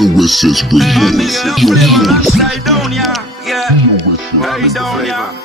USS Radio. Alongside down, yeah, yeah. Hey, down, yeah.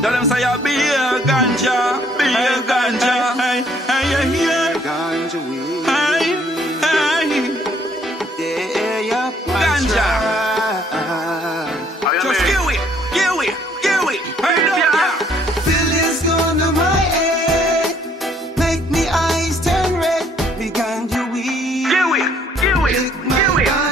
Tell them say you be a ganja, be a ganja.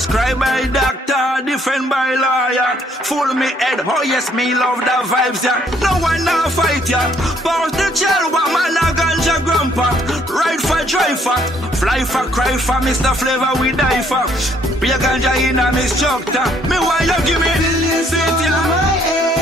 Prescribed by doctor, defend by lawyer. Fool me head, oh yes, me love the vibes, yeah. No one now fight, yeah. Pause the child, what man a ganja grandpa. Ride for, drive for, fly for, cry for, Mr. Flavor we die for. Be a ganja in a mistructor. Me why you give me? It, gonna my head.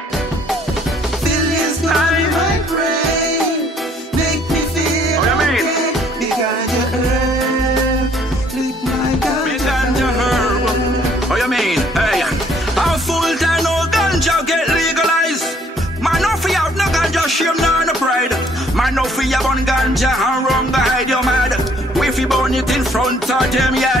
Yeah.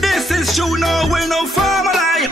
This is true, no we no formalize.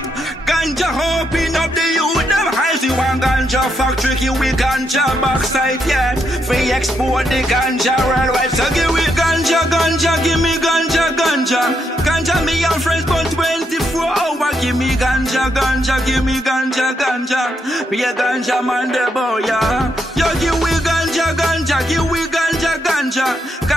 Ganja open up the youth, them eyes. You want ganja factory, give we ganja backside, yeah. Free export the ganja worldwide, so give we ganja, ganja, give me ganja, ganja. Ganja, me and friends, but 24 hour, give me ganja, ganja, give me ganja, ganja. Be a ganja man, the boy, yeah. Yo, give we ganja, ganja, give we ganja,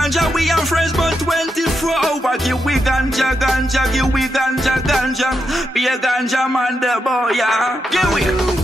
ganja. We and friends, but 24 hour, give we ganja, ganja, give we ganja, ganja. Be a ganja man, the boy, yeah. Give we.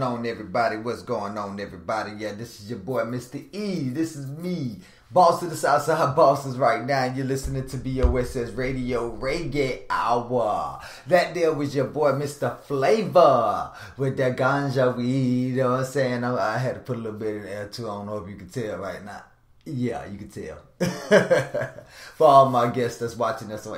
Going on, everybody? What's going on, everybody? Yeah, this is your boy, Mr. E. This is me, boss of the Southside Bosses right now. and You're listening to BOSS Radio Reggae Hour. That there was your boy, Mr. Flavor, with that ganja weed. You know what I'm saying? I, I had to put a little bit in there too. I don't know if you can tell right now. Yeah, you can tell. For all my guests that's watching us on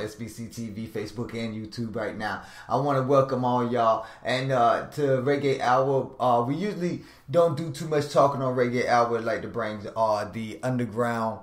SBC TV, Facebook, and YouTube right now, I want to welcome all y'all and uh, to Reggae Hour. Uh, we usually don't do too much talking on Reggae Hour, like to bring uh, the underground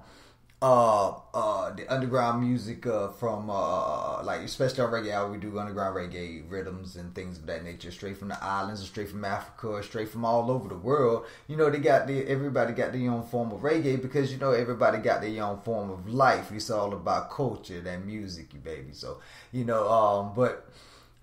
uh uh the underground music uh from uh like especially on reggae we do underground reggae rhythms and things of that nature straight from the islands or straight from africa or straight from all over the world you know they got the everybody got their own form of reggae because you know everybody got their own form of life it's all about culture that music you baby so you know um but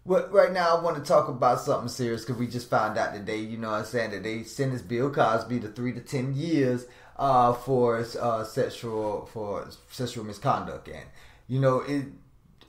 what, right now I want to talk about something serious because we just found out today. You know, what I'm saying that they sentenced Bill Cosby to three to ten years uh, for uh, sexual for sexual misconduct, and you know, it,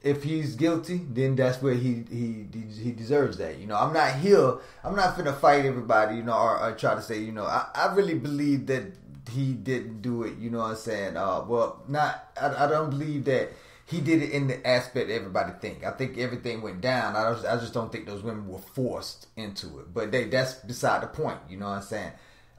if he's guilty, then that's where he he he deserves that. You know, I'm not here. I'm not finna fight everybody. You know, or, or try to say, you know, I, I really believe that he didn't do it. You know what I'm saying? Uh, well, not. I, I don't believe that he did it in the aspect everybody think. I think everything went down. I just, I just don't think those women were forced into it. But they that's beside the point. You know what I'm saying?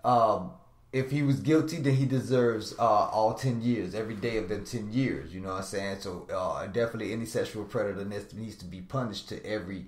Um, if he was guilty, then he deserves uh, all ten years, every day of them ten years. You know what I'm saying? So uh, definitely, any sexual predator needs to be punished to every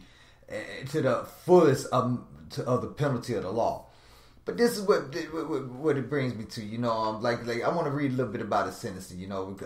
uh, to the fullest um, to, of the penalty of the law. But this is what what, what it brings me to. You know, um, like like I want to read a little bit about his sentencing. You know,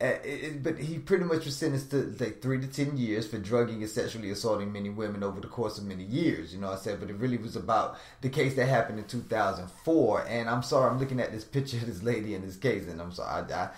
uh, uh, it, but he pretty much was sentenced to like three to ten years for drugging and sexually assaulting many women over the course of many years. You know, I said, but it really was about the case that happened in 2004. And I'm sorry, I'm looking at this picture of this lady in this case, and I'm sorry, I, I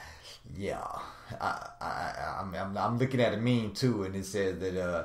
yeah, I, I, I'm, I'm, I'm looking at a meme too, and it says that uh,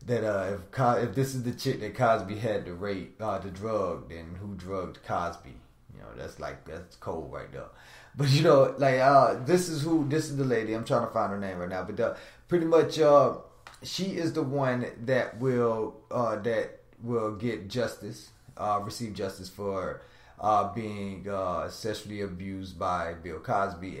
that uh, if Co- if this is the chick that Cosby had to rape, uh, the drug, then who drugged Cosby? You know, that's like that's cold right there. But you know, like uh, this is who this is the lady. I'm trying to find her name right now, but uh, pretty much uh, she is the one that will uh, that will get justice, uh, receive justice for uh, being uh, sexually abused by Bill Cosby,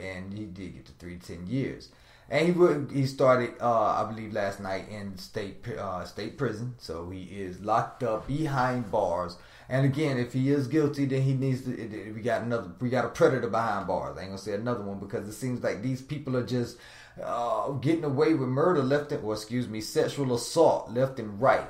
and he did get to three ten years. And he would, he started, uh, I believe, last night in state uh, state prison. So he is locked up behind bars and again, if he is guilty, then he needs to. We got another. We got a predator behind bars. I ain't gonna say another one because it seems like these people are just uh, getting away with murder left and, or excuse me, sexual assault left and right.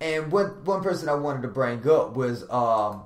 And one one person I wanted to bring up was um,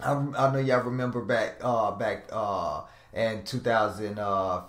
I, I know y'all remember back uh, back uh, in 2015. Uh,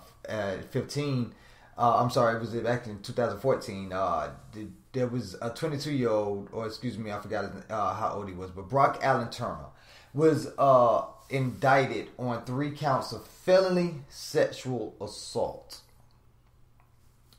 uh, I'm sorry, it was back in 2014. Uh, the there was a 22 year old, or excuse me, I forgot uh, how old he was, but Brock Allen Turner was uh, indicted on three counts of felony sexual assault.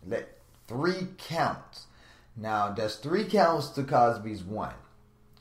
Let three counts. Now that's three counts to Cosby's one.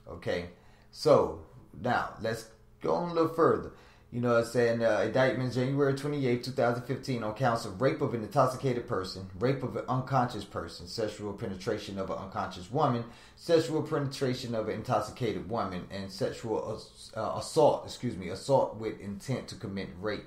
Okay, so now let's go on a little further. You know, it's saying uh, indictment January 28, 2015 on counts of rape of an intoxicated person, rape of an unconscious person, sexual penetration of an unconscious woman, sexual penetration of an intoxicated woman, and sexual uh, assault, excuse me, assault with intent to commit rape.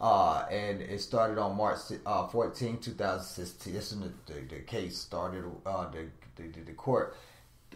Uh, and it started on March uh, 14, 2016. This is the, the, the case started, uh, the, the, the court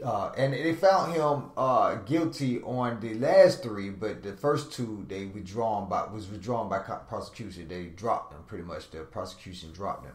uh, and they found him uh, guilty on the last three, but the first two they withdrawn by was withdrawn by prosecution. They dropped them pretty much. The prosecution dropped them.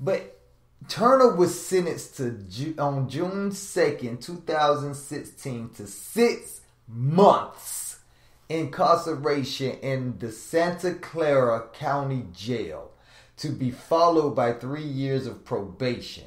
But Turner was sentenced to on June second, two thousand sixteen, to six months incarceration in the Santa Clara County Jail, to be followed by three years of probation.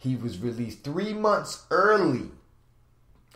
He was released three months early.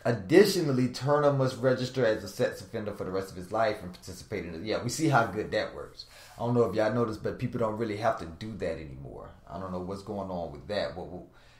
Additionally, Turner must register as a sex offender for the rest of his life and participate in it. Yeah, we see how good that works. I don't know if y'all noticed, but people don't really have to do that anymore. I don't know what's going on with that. What,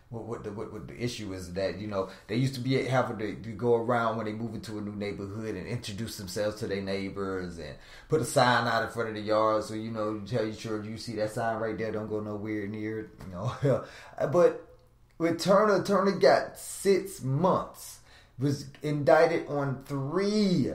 what, what, the, what, what the issue is that you know they used to be having to, to, go around when they move into a new neighborhood and introduce themselves to their neighbors and put a sign out in front of the yard so you know you tell your children you see that sign right there don't go nowhere near it you know but with Turner, Turner got six months. Was indicted on three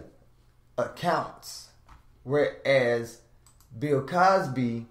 accounts, whereas Bill Cosby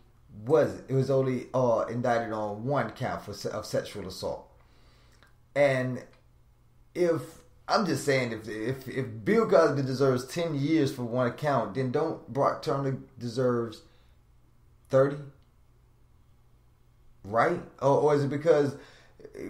was it was only uh, indicted on one count for of sexual assault. And if I'm just saying, if if if Bill Cosby deserves ten years for one account, then don't Brock Turner deserves thirty? Right? Or, or is it because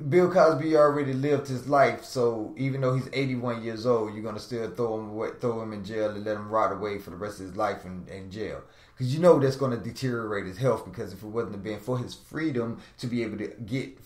Bill Cosby already lived his life, so even though he's 81 years old, you're gonna still throw him away, throw him in jail and let him rot away for the rest of his life in, in jail. Because you know that's gonna deteriorate his health. Because if it wasn't been for his freedom to be able to get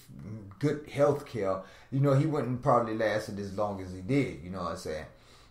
good health care, you know he wouldn't probably lasted as long as he did. You know what I'm saying?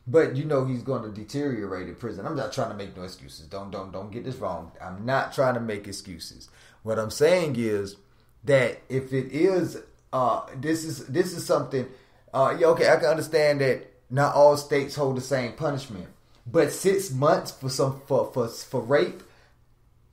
But you know he's going to deteriorate in prison. I'm not trying to make no excuses. Don't don't don't get this wrong. I'm not trying to make excuses. What I'm saying is that if it is uh, this is this is something. Uh, yeah, okay, I can understand that not all states hold the same punishment, but six months for some for for for rape,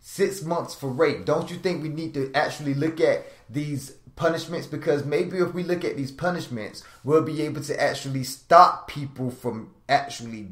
six months for rape. Don't you think we need to actually look at these punishments because maybe if we look at these punishments, we'll be able to actually stop people from actually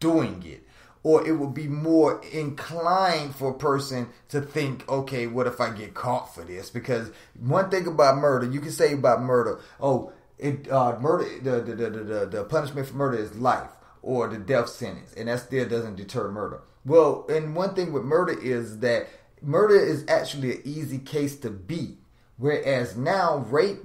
doing it. Or it would be more inclined for a person to think, okay, what if I get caught for this? Because one thing about murder, you can say about murder, oh, it uh, murder the the, the the the punishment for murder is life or the death sentence, and that still doesn't deter murder. Well, and one thing with murder is that murder is actually an easy case to beat Whereas now, rape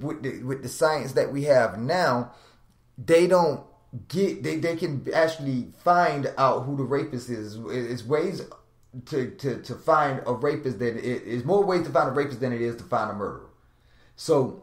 with the with the science that we have now, they don't get they, they can actually find out who the rapist is. It's ways to, to, to find a rapist than it is more ways to find a rapist than it is to find a murderer. So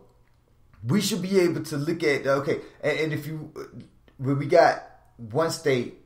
we should be able to look at okay, and, and if you when we got one state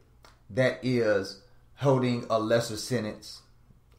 that is holding a lesser sentence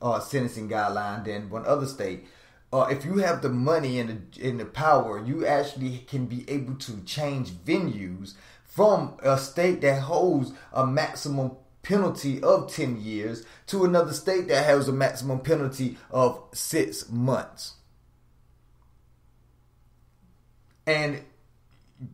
or uh, sentencing guideline than one other state uh, if you have the money and the, and the power, you actually can be able to change venues from a state that holds a maximum penalty of 10 years to another state that has a maximum penalty of six months. And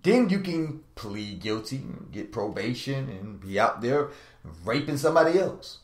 then you can plead guilty, get probation, and be out there raping somebody else.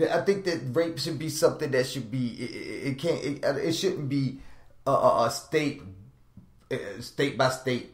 I think that rape should be something that should be it, it can't it, it, shouldn't be a, a state eh, state by state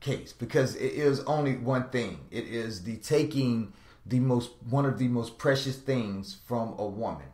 case because it is only one thing. It is the taking the most one of the most precious things from a woman,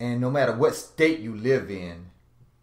and no matter what state you live in,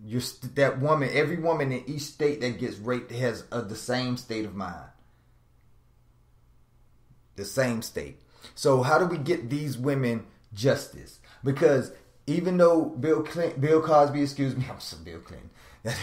you that woman, every woman in each state that gets raped has uh, the same state of mind, the same state. So how do we get these women? justice because even though Bill Clinton, Bill Cosby, excuse me, I'm Bill Clinton,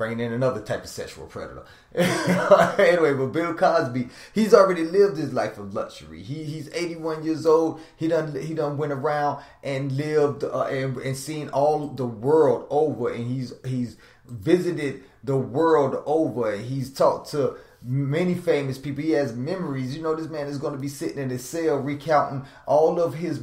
bringing in another type of sexual predator. anyway, but Bill Cosby, he's already lived his life of luxury. He he's 81 years old. He done he done went around and lived uh, and, and seen all the world over, and he's he's visited the world over. He's talked to many famous people. He has memories. You know, this man is going to be sitting in his cell recounting all of his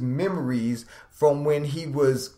memories from when he was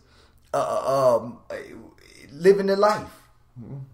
uh, um, living the life,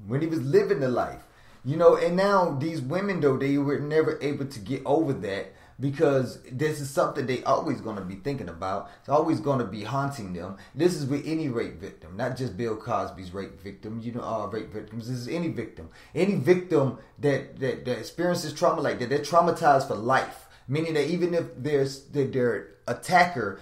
when he was living the life. You know, and now these women though they were never able to get over that because this is something they always going to be thinking about. It's always going to be haunting them. This is with any rape victim, not just Bill Cosby's rape victim. You know, all rape victims. This is any victim, any victim that that, that experiences trauma like that. They're traumatized for life. Meaning that even if there's that their attacker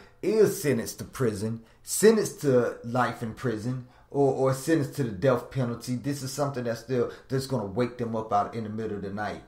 is sentenced to prison, sentenced to life in prison, or, or sentenced to the death penalty, this is something that's still that's to wake them up out in the middle of the night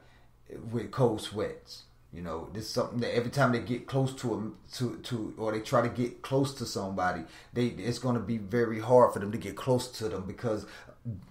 with cold sweats. You know, this is something that every time they get close to them, to to or they try to get close to somebody, they it's going to be very hard for them to get close to them because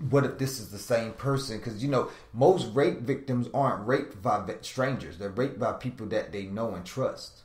what if this is the same person? Because you know, most rape victims aren't raped by strangers; they're raped by people that they know and trust.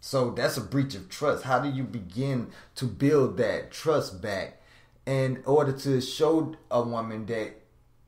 So that's a breach of trust. How do you begin to build that trust back in order to show a woman that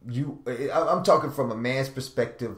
you? I'm talking from a man's perspective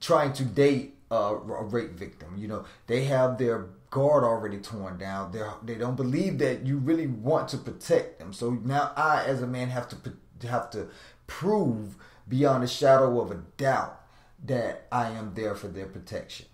trying to date a rape victim. You know, they have their guard already torn down. They they don't believe that you really want to protect them. So now I, as a man, have to have to prove beyond a shadow of a doubt that I am there for their protection,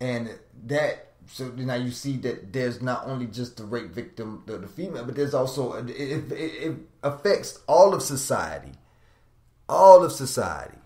and that. So now you see that there's not only just the rape victim, the, the female, but there's also it, it, it affects all of society, all of society.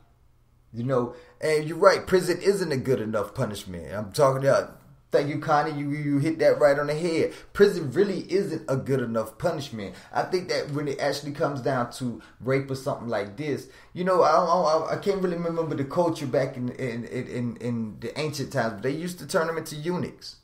You know, and you're right, prison isn't a good enough punishment. I'm talking about Thank you, Connie. You you hit that right on the head. Prison really isn't a good enough punishment. I think that when it actually comes down to rape or something like this, you know, I I, I can't really remember the culture back in in, in in the ancient times. They used to turn them into eunuchs.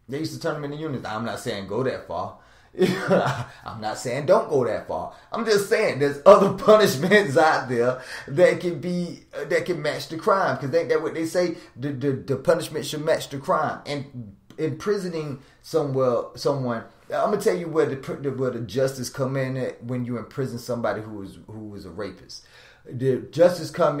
They used to turn them into eunuchs. I'm not saying go that far, I'm not saying don't go that far. I'm just saying there's other punishments out there that can be uh, that can match the crime because ain't that what they say the, the the punishment should match the crime and imprisoning somewhere someone. I'm gonna tell you where the where the justice come in at when you imprison somebody who is who is a rapist. The justice come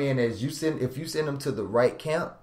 in as you send if you send them to the right camp.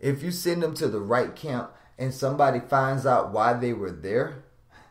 If you send them to the right camp and somebody finds out why they were there,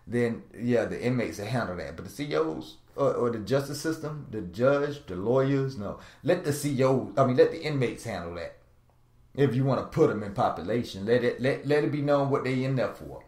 then yeah, the inmates will handle that. But the CEOs or, or the justice system, the judge, the lawyers, no, let the CEOs. I mean, let the inmates handle that. If you want to put them in population, let it let let it be known what they in there for.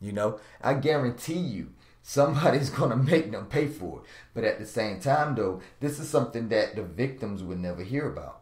You know, I guarantee you, somebody's gonna make them pay for it. But at the same time, though, this is something that the victims would never hear about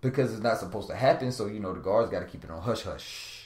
because it's not supposed to happen. So you know, the guards got to keep it on hush hush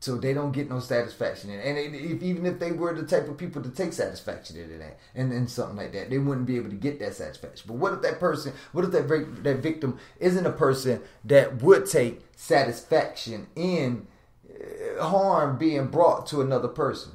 so they don't get no satisfaction in it. And if, even if they were the type of people to take satisfaction in that and, and something like that, they wouldn't be able to get that satisfaction. But what if that person, what if that that victim isn't a person that would take satisfaction in uh, harm being brought to another person?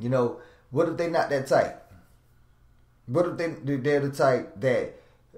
You know, what if they're not that type? What if they they're the type that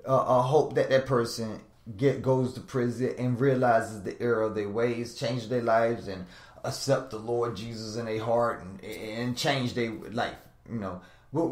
uh, uh, hope that that person get goes to prison and realizes the error of their ways, change their lives, and accept the Lord Jesus in their heart and and change their life. You know, what,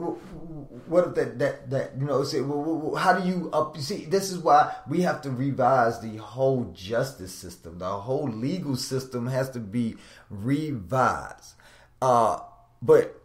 what if that that that you know? Say, well, how do you up? You see, this is why we have to revise the whole justice system. The whole legal system has to be revised. Uh, but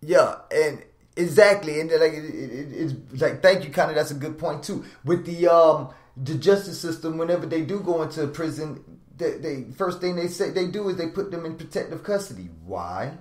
yeah, and Exactly, and like it, it, it's like thank you, of that's a good point too. With the um the justice system, whenever they do go into a prison, they, they first thing they say they do is they put them in protective custody. Why?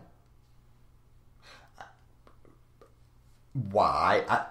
Why? I,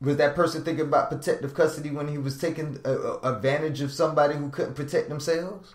was that person thinking about protective custody when he was taking a, a advantage of somebody who couldn't protect themselves?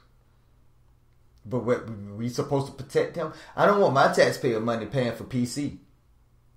But what we supposed to protect him? I don't want my taxpayer money paying for PC.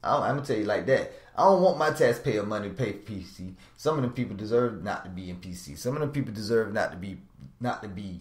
I am gonna tell you like that. I don't want my taxpayer money to pay for PC. Some of the people deserve not to be in PC. Some of the people deserve not to be not to be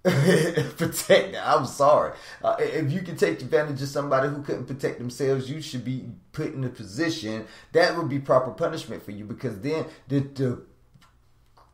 protected. I'm sorry. Uh, if you can take advantage of somebody who couldn't protect themselves, you should be put in a position that would be proper punishment for you because then the the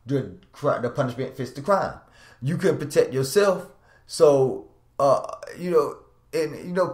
the, the punishment fits the crime. You couldn't protect yourself, so uh, you know, and you know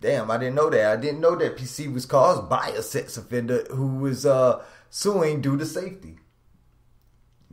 Damn, I didn't know that. I didn't know that PC was caused by a sex offender who was uh, suing due to safety.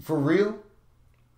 For real?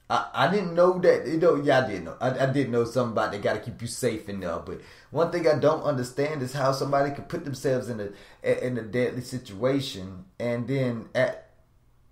I, I didn't know that. You know, yeah, I didn't know. I, I didn't know something about they got to keep you safe in there. But one thing I don't understand is how somebody could put themselves in a in a deadly situation and then at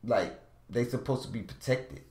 like they supposed to be protected.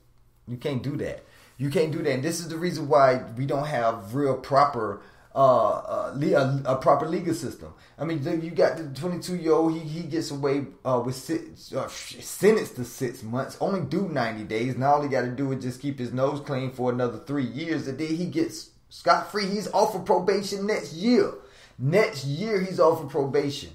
You can't do that. You can't do that. And this is the reason why we don't have real proper uh, uh, a, a, proper legal system. I mean, you got the 22 year old. He he gets away uh, with six, uh, sentenced to six months. Only do 90 days. Now all he got to do is just keep his nose clean for another three years, and then he gets scot free. He's off of probation next year. Next year he's off of probation,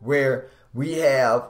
where we have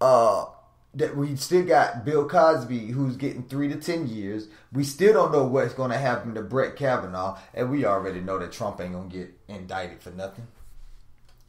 uh that we still got Bill Cosby who's getting three to ten years. We still don't know what's going to happen to Brett Kavanaugh, and we already know that Trump ain't gonna get indicted for nothing.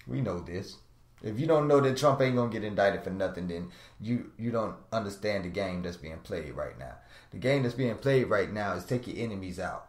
We know this. If you don't know that Trump ain't gonna get indicted for nothing, then you you don't understand the game that's being played right now. The game that's being played right now is take your enemies out.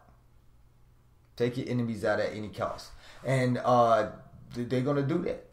Take your enemies out at any cost, and uh, they're gonna do that.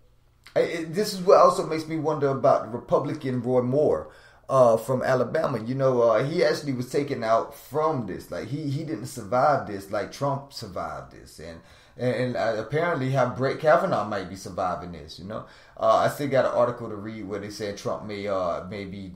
It, this is what also makes me wonder about Republican Roy Moore uh, from Alabama. You know, uh, he actually was taken out from this. Like he he didn't survive this. Like Trump survived this, and and, uh, apparently how Brett Kavanaugh might be surviving this. You know, uh, I still got an article to read where they said Trump may uh may be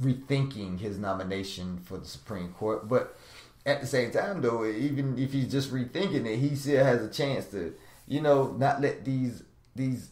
rethinking his nomination for the Supreme Court, but at the same time though, even if he's just rethinking it, he still has a chance to you know not let these these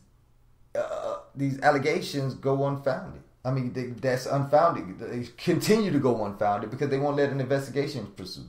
these allegations go unfounded. I mean, they, that's unfounded. They continue to go unfounded because they won't let an investigation pursue.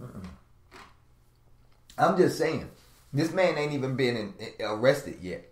Mm-mm. I'm just saying, this man ain't even been in, arrested yet.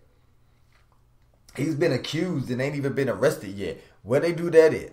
He's been accused and ain't even been arrested yet. Where they do that at?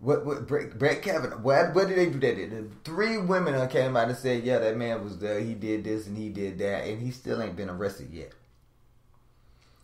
What, what Brett, Brett Kavanaugh? Where, where did they do that? At? Three women came out and said, "Yeah, that man was there. He did this and he did that, and he still ain't been arrested yet."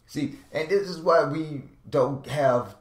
See, and this is why we don't have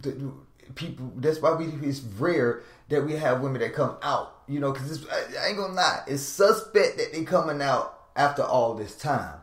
the, people. That's why we. It's rare that we have women that come out. You know, because I, ain't gonna lie. It's suspect that they coming out after all this time.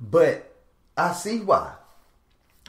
But I see why.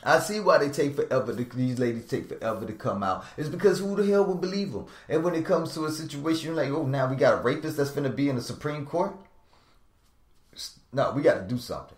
I see why they take forever. To, these ladies take forever to come out. It's because who the hell would believe them? And when it comes to a situation like, oh, now we got a rapist that's to be in the Supreme Court. No, we got to do something.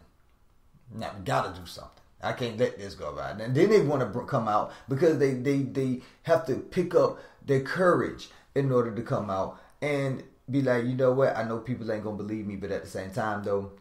Now we got to do something. I can't let this go by. And then they want to come out because they they they have to pick up their courage in order to come out and be like, you know what? I know people ain't gonna believe me, but at the same time, though,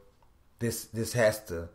this this has to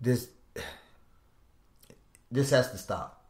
this this has to stop.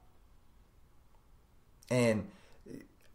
And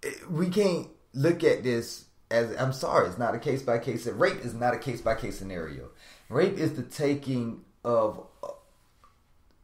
eh, we can't look at this as I'm sorry, it's not a case by case. Rape is not a case by case scenario. Rape is the taking of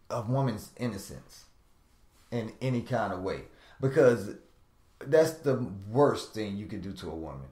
a woman's innocence in any kind of way because that's the worst thing you can do to a woman.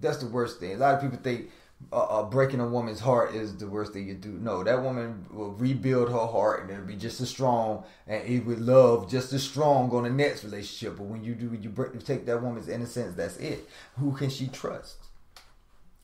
That's the worst thing. A lot of people think uh, uh, breaking a woman's heart is the worst thing you do. No, that woman will rebuild her heart and it'll be just as strong and it will love just as strong on the next relationship. But when you do, you, break, you take that woman's innocence, that's it. Who can she trust?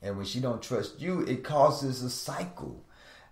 And when she don't trust you, it causes a cycle.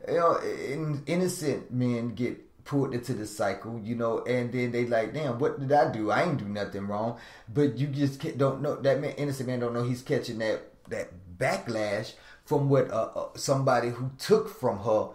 You know, innocent men get pulled into the cycle, you know, and then they like, damn, what did I do? I ain't do nothing wrong. But you just don't know that man, innocent man, don't know he's catching that that backlash from what uh, uh, somebody who took from her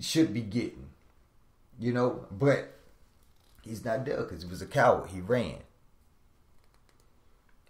should be getting, you know. But he's not there because he was a coward. He ran.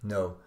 No.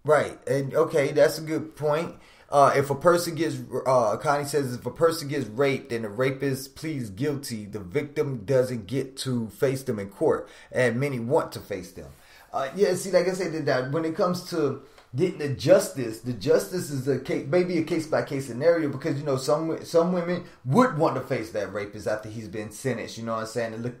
Right, and okay, that's a good point. Uh, if a person gets, uh, Connie says, if a person gets raped and the rapist pleads guilty, the victim doesn't get to face them in court, and many want to face them. Uh, yeah, see, like I said, that when it comes to getting the justice, the justice is a case, maybe a case by case scenario because you know some some women would want to face that rapist after he's been sentenced. You know what I'm saying? To look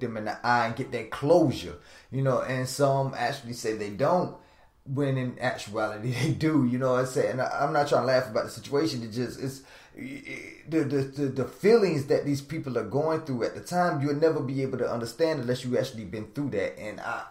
them in the eye and get that closure. You know, and some actually say they don't when in actuality they do. You know what I'm saying? I'm not trying to laugh about the situation. It just it's the, the, the the feelings that these people are going through at the time. You'll never be able to understand unless you actually been through that. And I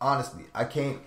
honestly, I can't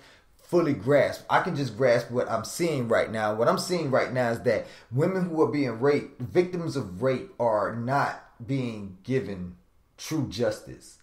fully grasp. I can just grasp what I'm seeing right now. What I'm seeing right now is that women who are being raped, victims of rape, are not being given true justice.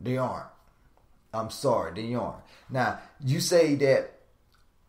They aren't. I'm sorry, they aren't. Now, you say that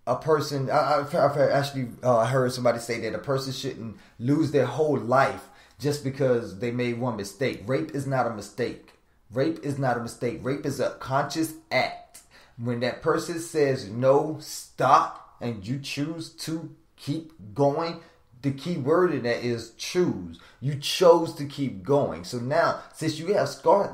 a person, I, have actually uh, heard somebody say that a person shouldn't lose their whole life just because they made one mistake. Rape is not a mistake. Rape is not a mistake. Rape is a conscious act when that person says no, stop, and you choose to keep going, the key word in that is choose. You chose to keep going. So now, since you have scarred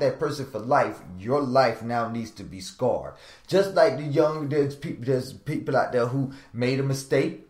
that person for life, your life now needs to be scarred. Just like the young, there's people, there's people out there who made a mistake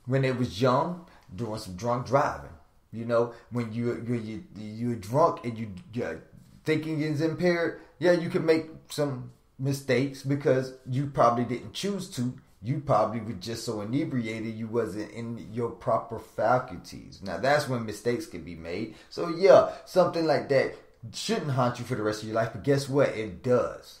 when they was young, doing some drunk driving. You know, when you you you're drunk and you you're thinking is impaired, yeah, you can make some mistakes because you probably didn't choose to. You probably were just so inebriated you wasn't in your proper faculties. Now that's when mistakes can be made. So yeah, something like that shouldn't haunt you for the rest of your life. But guess what? It does.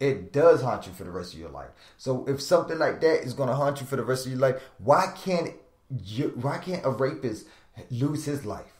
It does haunt you for the rest of your life. So if something like that is going to haunt you for the rest of your life, why can't you, why can't a rapist lose his life?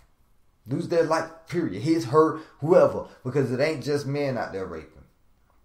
Lose their life, period. His, her, whoever. Because it ain't just men out there raping.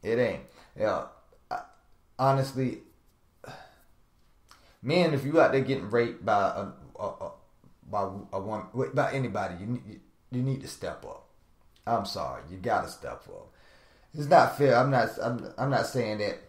It ain't. Yeah. honestly, man, if you out there getting raped by a, a, a by a woman, by anybody, you need, you need to step up. I'm sorry, you gotta step up. It's not fair. I'm not. I'm. I'm not saying that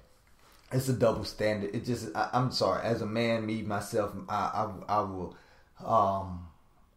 it's a double standard. It just. I, am sorry. As a man, me myself, I. I, I will. Um.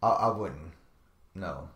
I, I wouldn't. No.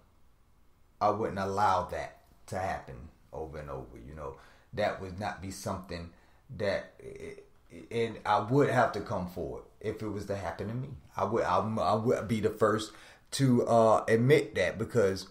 I wouldn't allow that to happen over and over. You know that would not be something that and I would have to come forward if it was to happen to me. I would I, I would be the first to uh, admit that because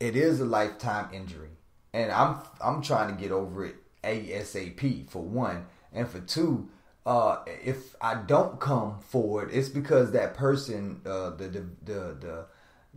it is a lifetime injury, and I'm I'm trying to get over it ASAP for one, and for two. Uh, if I don't come forward, it's because that person, uh, the, the the the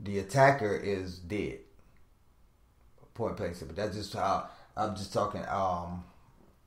the attacker is dead. point blank But That's just how I'm just talking. Um,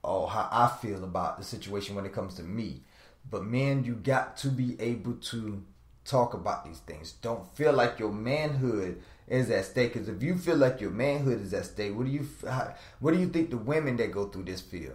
oh, how I feel about the situation when it comes to me. But men, you got to be able to talk about these things. Don't feel like your manhood is at stake. Because if you feel like your manhood is at stake, what do you how, what do you think the women that go through this feel?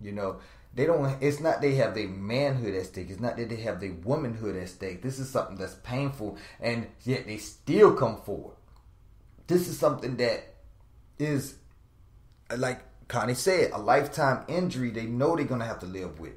You know, they don't. It's not they have their manhood at stake. It's not that they have their womanhood at stake. This is something that's painful, and yet they still come forward. This is something that is like Connie said, a lifetime injury. They know they're gonna have to live with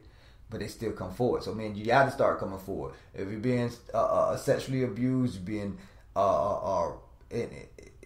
but they still come forward. So man, you got to start coming forward. If you're being uh, uh, sexually abused, being uh, uh, uh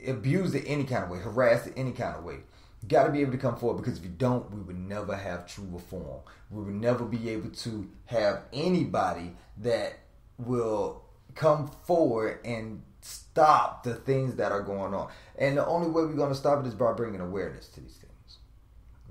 abused in any kind of way, harassed in any kind of way, you got to be able to come forward because if you don't, we would never have true reform. We would never be able to have anybody that will come forward and stop the things that are going on. And the only way we're going to stop it is by bringing awareness to these things.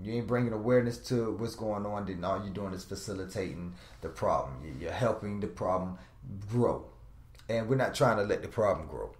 You ain't bringing awareness to what's going on. Then all you're doing is facilitating the problem. You're helping the problem grow, and we're not trying to let the problem grow.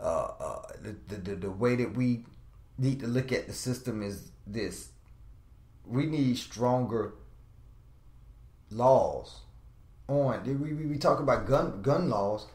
Uh, uh, the, the the way that we need to look at the system is this: we need stronger laws on. We, we, we talk about gun gun laws.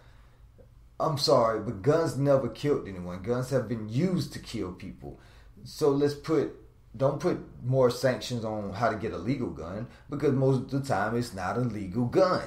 I'm sorry, but guns never killed anyone. Guns have been used to kill people. So let's put don't put more sanctions on how to get a legal gun because most of the time it's not a legal gun.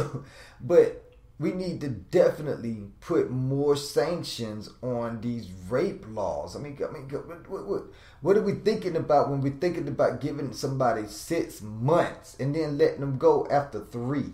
but we need to definitely put more sanctions on these rape laws. I mean, I mean, what, what, what are we thinking about when we're thinking about giving somebody six months and then letting them go after three?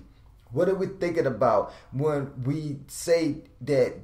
What are we thinking about when we say that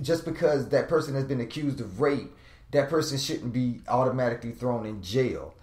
just because that person has been accused of rape that person shouldn't be automatically thrown in jail.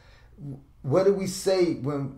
What do we say when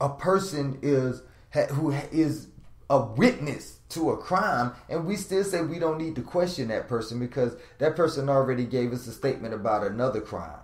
a person is who is a witness to a crime and we still say we don't need to question that person because that person already gave us a statement about another crime?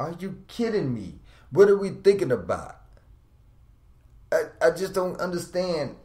Are you kidding me? What are we thinking about? I, I just don't understand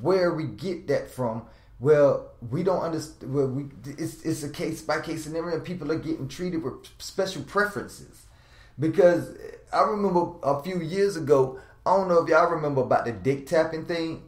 where we get that from well, we don't understand. Well, we it's it's a case by case scenario. People are getting treated with special preferences because I remember a few years ago. I don't know if y'all remember about the dick tapping thing.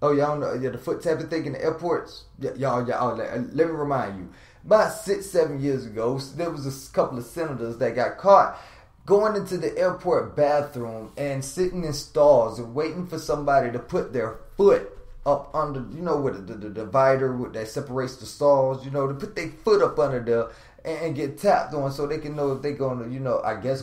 Oh, y'all know yeah, the foot tapping thing in the airports. Y- y'all, y'all. Let, let me remind you. About six, seven years ago, there was a couple of senators that got caught going into the airport bathroom and sitting in stalls and waiting for somebody to put their foot up under, you know, with the, the, divider that separates the stalls, you know, to put their foot up under there and, and get tapped on so they can know if they're going to, you know, I guess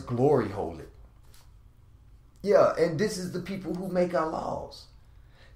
glory hold it. Yeah, and this is the people who make our laws.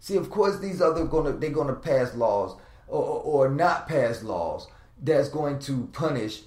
See, of course, these other gonna they're gonna pass laws or, or not pass laws that's going to punish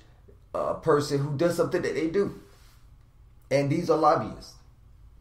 a person who does something that they do. And these are lobbyists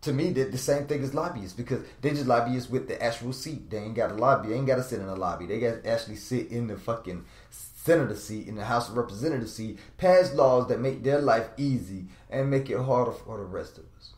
to me, they're the same thing as lobbyists because they just lobbyists with the actual seat. They ain't got a lobby. They ain't got to sit in a lobby. They got to actually sit in the fucking senator seat, in the House of Representatives seat, pass laws that make their life easy and make it harder for the rest of us.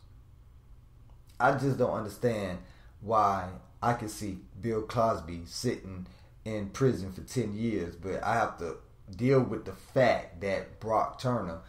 I just don't understand why I can see Bill Cosby sitting in prison for 10 years, but I have to deal with the fact that Brock Turner,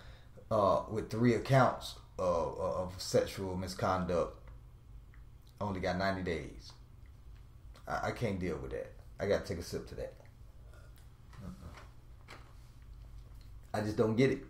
uh, with three accounts uh, of sexual misconduct only got 90 days. I, I can't deal with that. I got to take a sip to that. I just don't get it.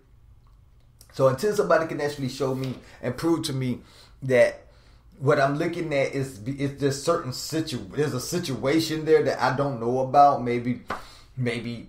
So until somebody can actually show me and prove to me that what I'm looking at is is just certain situ there's a situation there that I don't know about. Maybe maybe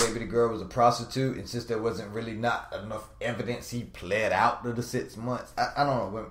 maybe the girl was a prostitute, and since there wasn't really not enough evidence, he pled out to the six months. I, I don't know,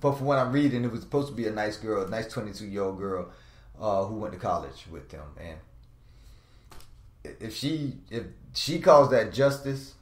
but from what I'm reading, it was supposed to be a nice girl, a nice 22 year old girl uh, who went to college with him, and if she if she calls that justice,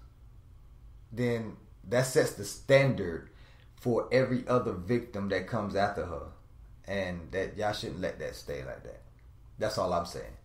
then that sets the standard for every other victim that comes after her, and that y'all shouldn't let that stay like that. That's all I'm saying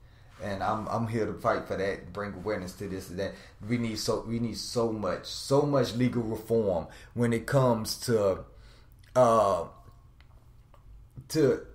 and I'm I'm here to fight for that, bring awareness to this and that. We need so we need so much, so much legal reform when it comes to uh to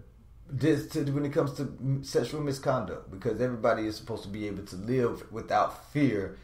this to when it comes to sexual misconduct because everybody is supposed to be able to live without fear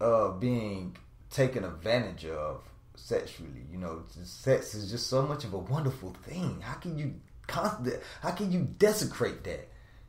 of being taken advantage of sexually. You know, sex is just so much of a wonderful thing. How can you constant? How can you desecrate that?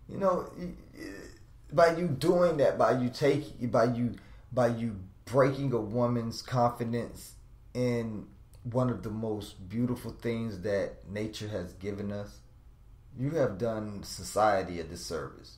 You know, by you doing that, by you take, by you, by you breaking a woman's confidence in one of the most beautiful things that nature has given us, you have done society a disservice.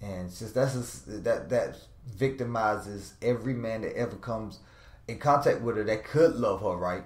And since that's a, that that victimizes every man that ever comes in contact with her that could love her right,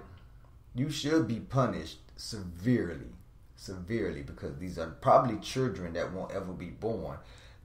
you should be punished severely, severely because these are probably children that won't ever be born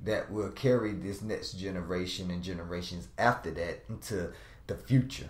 that will carry this next generation and generations after that into the future.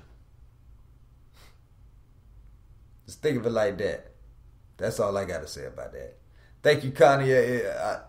Just think of it like that. That's all I got to say about that. Thank you, Connie. I,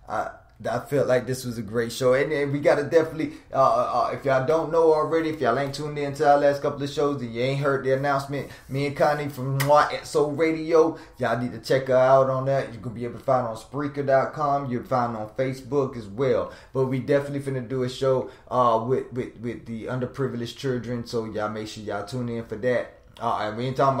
I, I felt like this was a great show, and, and we gotta definitely. Uh, uh, uh, if y'all don't know already, if y'all ain't tuned in to our last couple of shows and you ain't heard the announcement, me and Connie from So Radio, y'all need to check her out on that. You can be able to find on Spreaker.com. You'll find on Facebook as well. But we definitely finna do a show uh, with with with the underprivileged children, so y'all make sure y'all tune in for that. Uh, and we ain't talking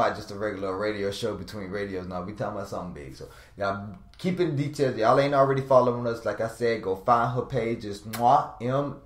about just a regular radio show between radios. No, we talking about something big. So y'all keeping details. Y'all ain't already following us. Like I said, go find her page. It's Mwah M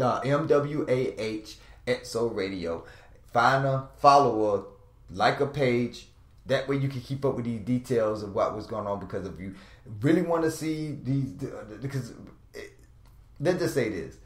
uh, M W A H Exo Radio. Find her, follow her, like a page. That way you can keep up with these details of what was going on. Because if you really want to see these, because it, let's just say this: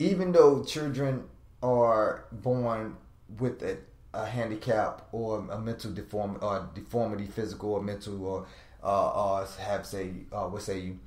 even though children are born with a a handicap or a mental deform or deformity, physical or mental, or uh, or have say uh, what say you,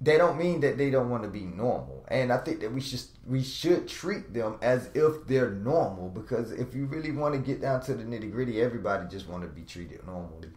they don't mean that they don't want to be normal. And I think that we should we should treat them as if they're normal because if you really want to get down to the nitty gritty, everybody just want to be treated normally.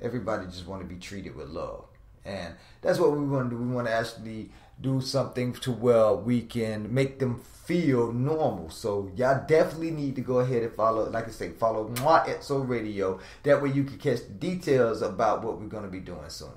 Everybody just want to be treated with love, and that's what we want to do. We want to actually do something to where we can make them feel normal. So y'all definitely need to go ahead and follow, like I say, follow my Exo Radio. That way you can catch the details about what we're gonna be doing soon.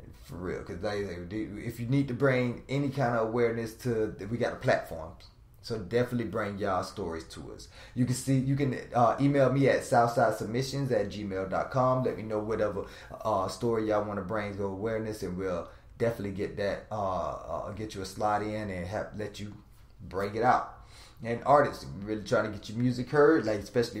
For real, because if you need to bring any kind of awareness to, we got the platforms. So definitely bring y'all stories to us. You can see you can uh, email me at southsidesubmissions at gmail.com. Let me know whatever uh, story y'all want to bring to awareness and we'll definitely get that uh, uh, get you a slot in and have let you break it out and artists. really trying to get your music heard, like especially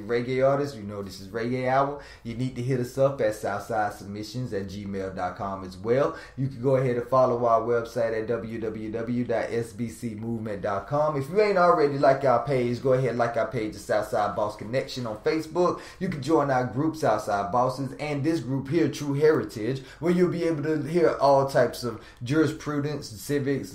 reggae artists, you know this is reggae hour. You need to hit us up at Southside Submissions at gmail.com as well. You can go ahead and follow our website at www.sbcmovement.com. If you ain't already like our page, go ahead and like our page, the Southside Boss Connection on Facebook. You can join our group, Southside Bosses, and this group here, True Heritage, where you'll be able to hear all types of jurisprudence, civics,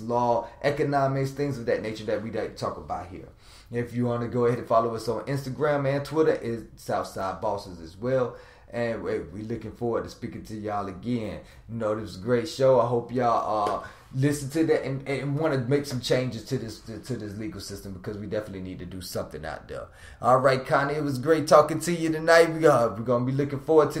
law, economics, things of that nature that we talk about here. If you want to go ahead and follow us on Instagram and Twitter, is Southside Bosses as well. And we're looking forward to speaking to y'all again. You know, this was a great show. I hope y'all uh, listen to that and, and want to make some changes to this to, to, this legal system because we definitely need to do something out there. All right, Connie, it was great talking to you tonight. We uh, we're gonna be looking forward to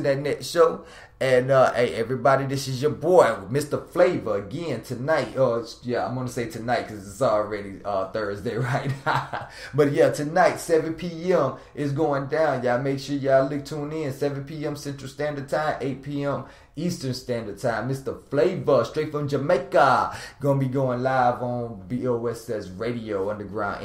that next show. And uh, hey, everybody, this is your boy, Mr. Flavor, again tonight. Oh, yeah, I'm gonna say tonight because it's already uh, Thursday, right? but yeah, tonight, 7 p.m. is going down. Y'all make sure y'all look tune in. 7 p.m. Central Standard Time, 8 p.m. Eastern Standard Time. Mr. Flavor, straight from Jamaica, gonna be going live on BOSS Radio Underground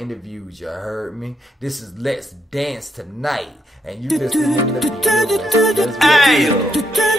Interviews. You heard me? This is Let's Dance Tonight, and you listening to BOSS Hey,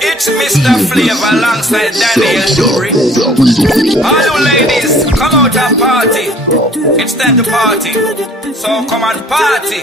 it's Mr. Flavor alongside Daniel Dury. All you ladies, come out and party. It's time to party, so come and party.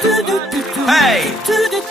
Hey,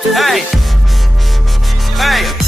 hey, hey.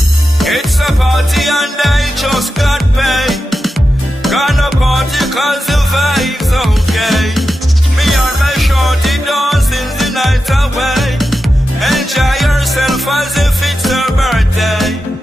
It's a party and I just got paid. Gonna party cause the vibe's okay. Me and my shorty dancing the night away. Enjoy yourself as if it's her birthday.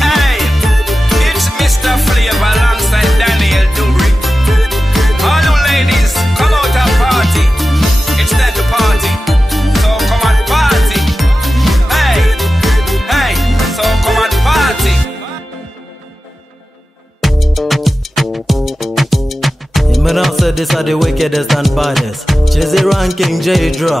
Said this are the wickedest and baddest. Jizzy ranking J Dra.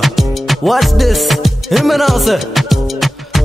What's this? Him and I say.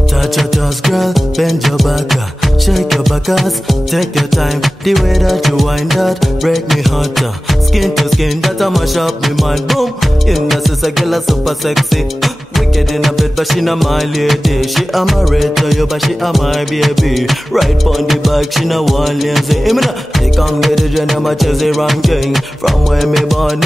Touch your toes, girl, bend your back, uh, shake your back ass, take your time. The way that you wind that, break me hotter. Skin to skin, that I mash up me mind. Boom, in the sister girl, super sexy. Wicked in a bed, but she not my lady. She a married to you, but she a my baby. Right on the back, she not one lazy. Him and I, they come get the journey, my Chelsea ranking. From where me born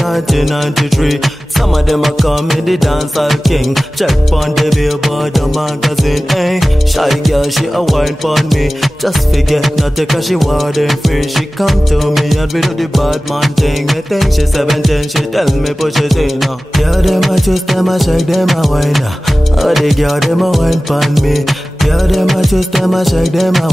1993. Some of them a call me the dancehall king. Check on the billboard, the magazine, eh? Shy girl, she a wine pon me. Just forget not to cause she wasn't free. She come to me and we do the bad man thing. Me think she 17, she tell me push it in. Yeah, them a twist, them a shake, them a wine. Uh. Oh, the girl, them a wine pon me. Girl, them a twist, them a shake, them a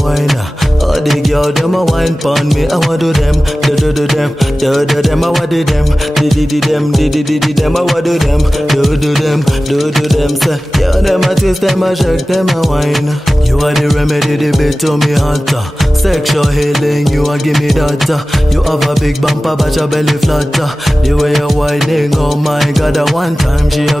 wine. Uh. Oh, the girl, them a wine pon me. I want do them, do do do them, do do them, I want do them, di di di them, di di di them, I want do them, do do them, do do them. Say, girl, them a twist, them a shake, them a wine. You are the remedy, the bit to me hunter. Sexual healing, you a give me that. You have a big bumper, but your belly flatter. The way you're whining, oh my god. At one time she a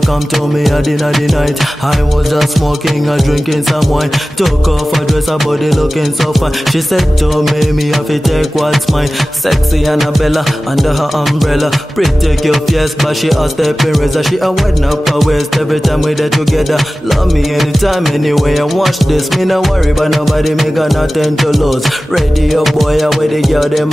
come to me at the night. I was just smoking and drinking some wine. Took off her dress, her body looking so fine. She said to me, me have to take what's mine. Sexy Annabella under her umbrella. Pretty cute, yes, but she a stepping razor. She a wetting up her waist every time we there together. Love me anytime, anyway. I watch this, me no worry, but nobody me got nothing to lose. Radio boy, I wear the girl them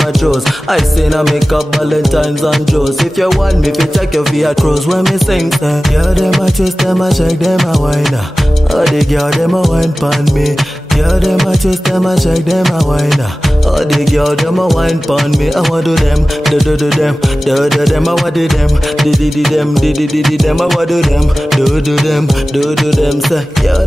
a choose. I seen I make up Valentine's and Joes. If you want me, fi check your via cruise when me sing, say. Girl them a twist, them a shake, them a whine. ah. Oh, the girl them a wine pon me. Girl them a twist, them a shake, them a whine. Oh, the girl them a wine pon me. I want do them, do do do them, do do them. I want do them, di di di them, di di di di them. I want do them, do do them, do do them. Say, girl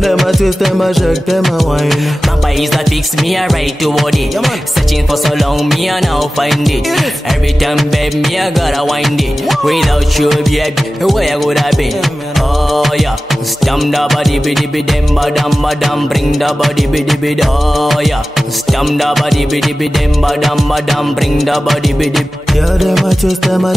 them a twist, them a shake, them a whine. Papa is a fix me a right toward it. Searching for so long, me a now find it. Every time, babe, me a gotta wind it. Without you, babe, where I would I be? Oh yeah, stamp the body, biddy biddy, badam badam, bring the body, biddy biddy. Oh yeah, stamp the body, biddy biddy, badam badam, bring the body, biddy. Girl, them a twist, them a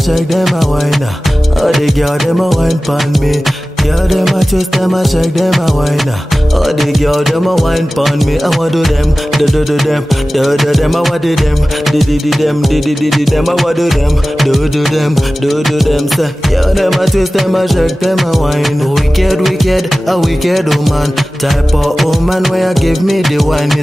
shake, them a whine. ah. Oh, the girl, them a wine pon me. Girl, them a twist, them a shake, them a whine. Oh, the girl, them a wine pon me. I want do them, do do do them, do do them. I want do them, di di di them, di di di di them. I want do them, do do them, do do them. Say, girl, them a twist, them a shake, them a whine. Wicked, wicked, a wicked woman. Type of woman where you give me the wine. Me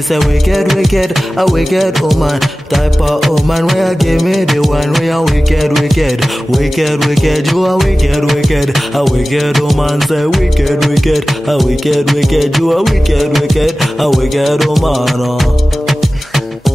say wicked, wicked, a wicked woman. Type of woman where you give me the wine. Where you wicked, wicked, wicked, wicked. You are wicked, wicked, a wicked woman. Say wicked, wicked, a wicked, wicked. You are wicked, wicked, a wicked woman. Oh.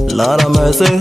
Lord of mercy,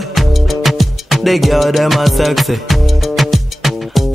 the girl them are sexy.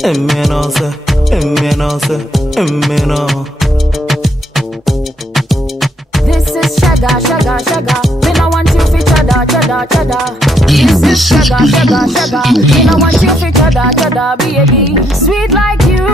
And me no say, and me no say, and me no. Shagga, Shagga, Shagga. Me no want you fi cheddar, cheddar, cheddar. This is Shagga, Shagga, Shagga. Me no want you fi cheddar, cheddar, baby. Sweet like you,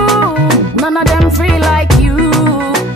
none of them free like you.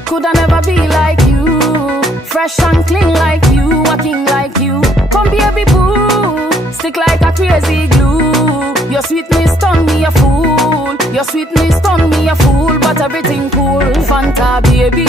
Coulda never be like you. Fresh and clean like you, walking like you. Come baby boo, stick like a crazy glue. Your sweetness turn me a fool. Your sweetness turn me a fool, but everything cool. Fanta, baby.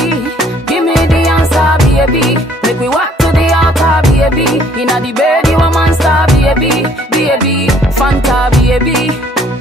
Give me the answer, baby. Make we walk to the altar, baby. Inna the bed, you a monster, baby. Baby, Fanta, baby.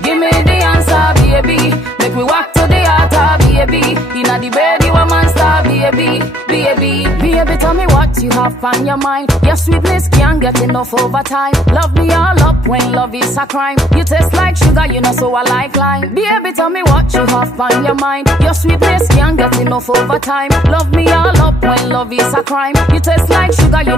Give me the answer, baby. Make we walk to the altar, baby. Inna the bed, you a monster, baby. Baby, baby, tell me what you have on your mind. Your sweetness can't get enough over time. Love me all up when love is a crime. You taste like sugar, you know, so I like lime. Baby, tell me what you have on your mind. Your sweetness can't get enough over time. Love me all up when love is a crime. You taste like sugar, you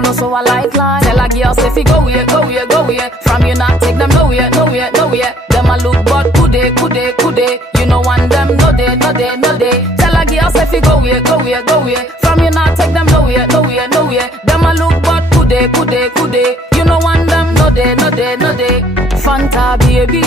know, so I like lime. Tell a girl, say, fi go here, go here, go here. From you not take them nowhere, nowhere, nowhere. Them a look, but could they, could they, could they? You know, one them, no they, no they, no they. Tell a girl, say, fi go here, go here, go here. From you not take them nowhere, nowhere, nowhere. Them a look, but could they, could they, could they? You know, one them, no they, no they, no they. Fanta, baby.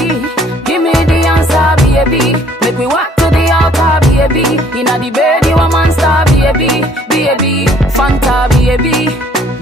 Give me the answer, baby. Make we walk to the altar, baby. Inna the bed, you a monster, baby. Baby, Fanta, baby.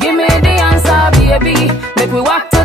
Give me the answer, baby. Make we walk to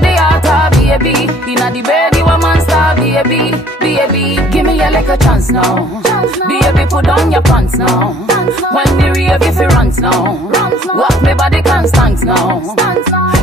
baby. Inna the bed, you a monster, baby. Baby, give me a little chance now. Baby, put on your pants now. When me rave, if you runs now. Walk me body constant now.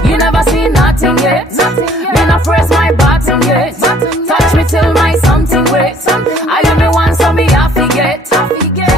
You never see nothing yet. Then I press my button yet. Touch me till my something wet. I give me one, so me I forget.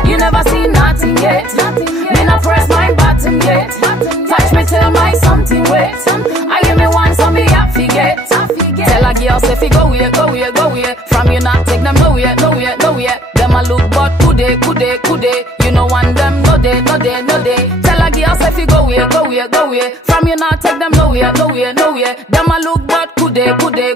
You never see nothing yet. Then I press my bottom yet. Touch me till my something wet. I give me one, so me Forget. Tell a girl, say, fi go here, go here, go here. From you not take them nowhere, nowhere, nowhere. Them a look, but could they, could they, could they? You know one them, no they, no they, no they. Tell a girl, say, fi go here, go here, go here. From you not take them nowhere, nowhere, nowhere. Them a look, but could they, could they,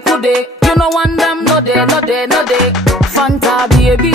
could they? You know one them, no they, no they, no they. Fanta, baby.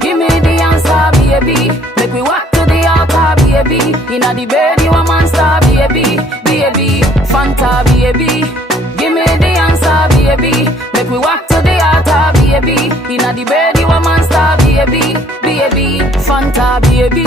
Give me the answer, baby. Make we walk to the altar, baby. Inna the bed, you a monster, baby. Baby, Fanta, baby. Baby. Make we walk to the altar, baby. Inna the bed, you a monster, baby. Baby, Fanta, baby.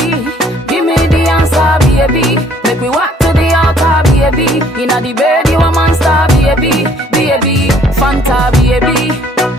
Give me the answer, baby. Make we walk to the altar, baby. Inna the bed, you a monster, baby. Baby, Fanta, baby.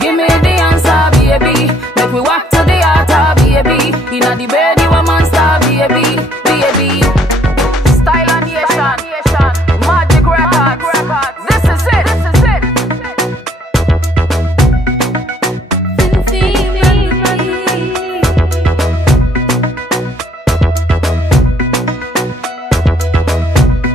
Give me the answer, baby. Make we walk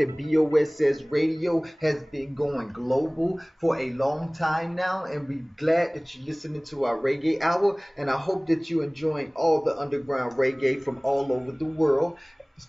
that BOSS Radio has been going global for a long time now, and we're glad that you're listening to our reggae hour. And I hope that you're enjoying all the underground reggae from all over the world.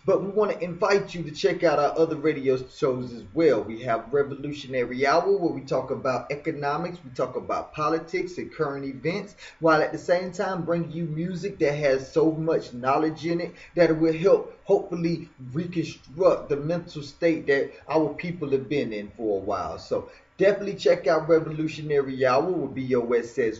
But we want to invite you to check out our other radio shows as well. We have Revolutionary Hour where we talk about economics, we talk about politics and current events, while at the same time bring you music that has so much knowledge in it that it will help hopefully reconstruct the mental state that our people have been in for a while. So Definitely check out Revolutionary Hour with BOSS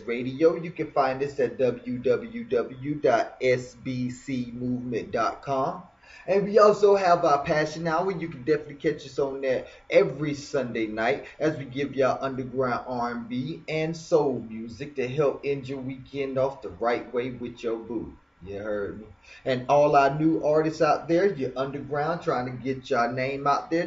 Radio. You can find us at www.sbcmovement.com. And we also have our Passion Hour. You can definitely catch us on there every Sunday night as we give y'all underground R&B and soul music to help end your weekend off the right way with your boo. You heard me. And all our new artists out there, you're underground trying to get your name out there,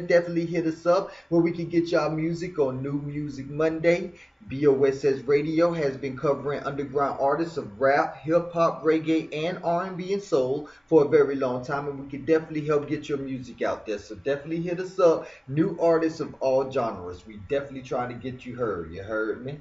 definitely hit us up where we can get y'all music on New Music Monday. BOSS Radio has been covering underground artists of rap, hip hop, reggae, and R&B and soul for a very long time, and we can definitely help get your music out there. So definitely hit us up. New artists of all genres. We definitely trying to get you heard. You heard me?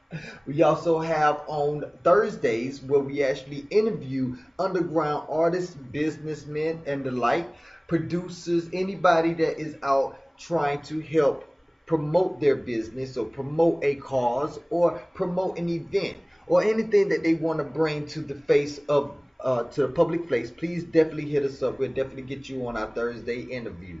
We also have on Thursdays where we actually interview underground artists, businessmen, and the like, producers, anybody that is out trying to help promote their business or promote a cause or promote an event or anything that they want to bring to the face of uh, to the public place, please definitely hit us up. We'll definitely get you on our Thursday interviews.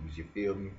You feel me?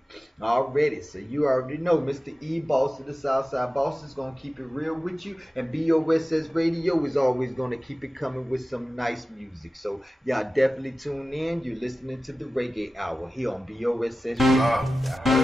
Already, so you already know, Mr. E, boss of the Southside Boss is gonna keep it real with you, and BOSS Radio is always gonna keep it coming with some nice music. So y'all definitely tune in. You're listening to the Reggae Hour here on BOSS Radio.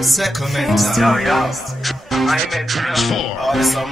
Sacramento. Yo, yo. I met you. Oh, this a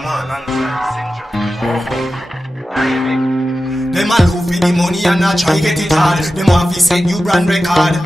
man. Them a look for the money and a try get it hard. Them want fi set new brand record.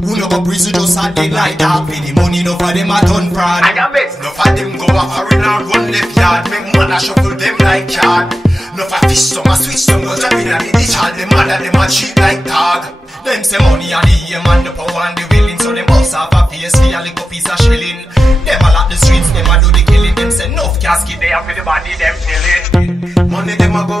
Who no go prison just a dead like that. For the money no for them a done fraud. No for them go a foreign and run left yard. Make man a shuffle them like card. No for fish some a switch some go drop in a the child Them mother them a cheat like dog. Them say money and the aim and the power and the willing. So them bounce off a face for a little piece of shilling. Them a lock the streets, them a do the killing. Them say enough casket there for the body them feeling Money them a go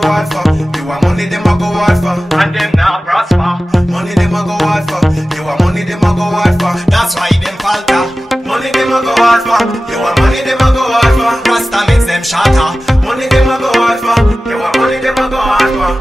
hard for. You a money them a go hard for. And them now prosper. Money them a go hard for. You a money them a go hard for. That's why them falter. Money them a go hard for. You a money them a go hard for. Rasta makes them shatter. Money them a go hard for. You a money them a go hard for.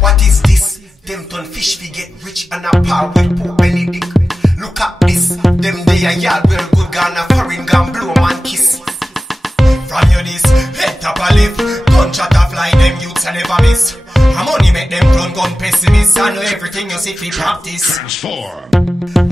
What is this? Them turn fish fi get rich and a par with poor Benedict. Look at this. Them they a yard well good gun a foreign gun blow man kiss. From you this, head top a lip Gunshot a fly, them youths a never miss. A money make them run gun pessimist? I know everything you see fi practice.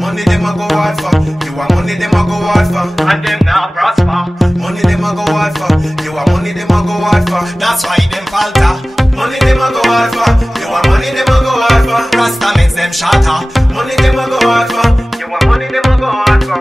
Money them a go hard for. You a money them a go hard for. And them now prosper. Money them a go hard for. You a money them a go hard for. That's why them falter. Money them a go hard for. You a money them a go hard for. Rasta makes them shatter. Money them a go hard for. You a money them a go hard for.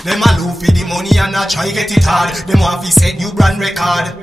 Them a look for the money and a try get it hard. Them want fi set new brand record.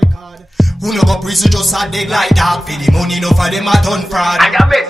Who no go prison just a dead like that. For the money no for them a done fraud.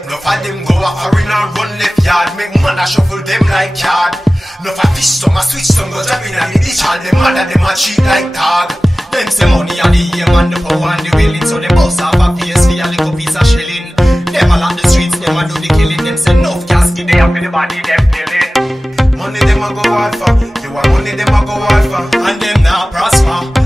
No for them go a foreign and run left yard. Make man a shuffle them like card. No for fish some a switch some go drop in a the ditch All them mother them a cheat like dog. Them say money and the aim and the power and the willing. So them bounce off a face for a little piece of shilling. Them a lock the streets, them a do the killing. Them say enough casket they have the body them feeling. Money them a go hard for You a money them a go hard for And them now prosper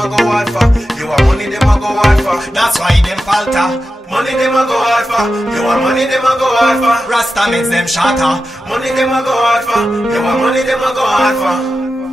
a go for You a money them a go hard for That's why them falter. Money them a go hard for You a money them a go hard for Rasta makes them shatter. Money them a go hard for You a money them a go hard for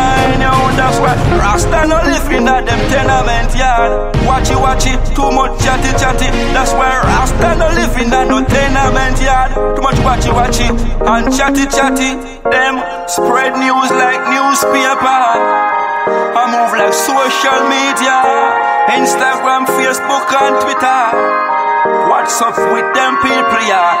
What's up with them people, yeah?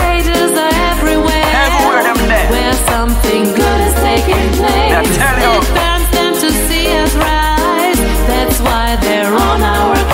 Haters are everywhere. Everywhere them there. Where something good is taking place. I tell you. It burns them to see us rise. That's why they're on our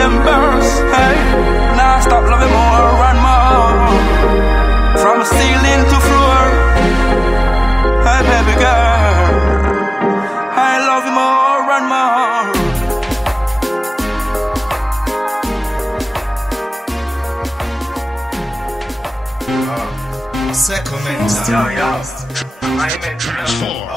until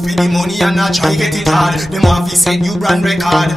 for the money and a try get it hard. Them want fi set new brand record.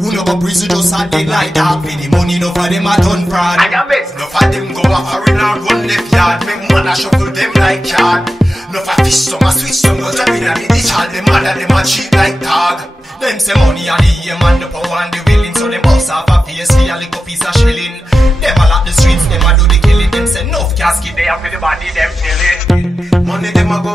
Who no go prison just a dead like that. For the money no for them a done fraud. No for them go a foreign and run left yard. Make man a shuffle them like yard. No for fish some a switch some go drop in a the ditch All them mother them a cheat like dog Them say money and the aim and the power and the willing. So them boss off a face for a little piece of shilling. Them a lock the streets, them a do the killing. Them say enough casket they have the body them feeling Money them a go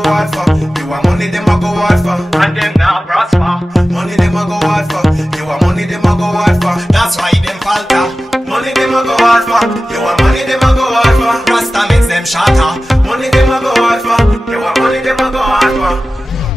hard for You a money them a go hard for. And them not prosper. Money them a go hard for You a money them a go hard for. That's why them falter. Money them a go hard for You a money them a go hard for. Rasta makes them shatter. Money them a go hard for You a money them a go hard for.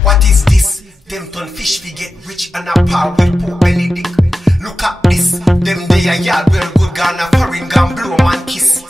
What is? Them turn fish fi get rich and a par with poor Benedict Look at this Them they a yard well good gun a foreign gun blow man kiss.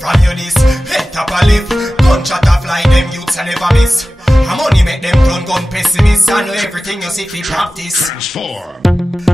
From you this, head top a lip Gunshot a fly, them youths a never miss A money make them run gun pessimist I know everything you see fi practice. Transform.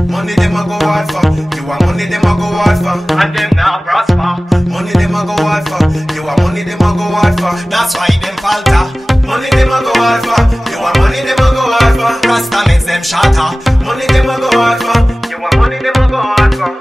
Money them a go hard for. You a money them a go hard for. And them not prosper. Money them a go hard for. You a money them a go hard for. That's why them falter. Money them a go hard for. You a money them a go hard for. Rasta makes them shatter. Money them a go hard for. You a money them a go hard for.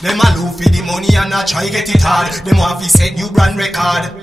Them a look for the money and a try get it hard. Them want fi set new brand record.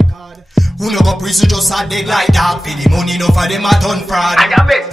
Who no go prison just a dead like that For the money no for them a done fraud.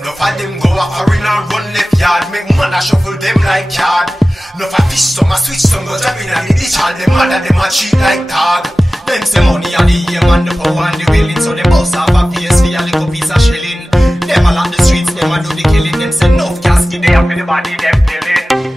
No for them go a foreign and run left yard. Make man a shuffle them like card. No for fish some a switch some go drop in a the ditch All them mother them a cheat like dog. Them say money and the aim and the power and the willing. So them boss off a face for a little piece of shilling. Them a lock the streets, them a do the killing. Them say enough casket they have for the body them killing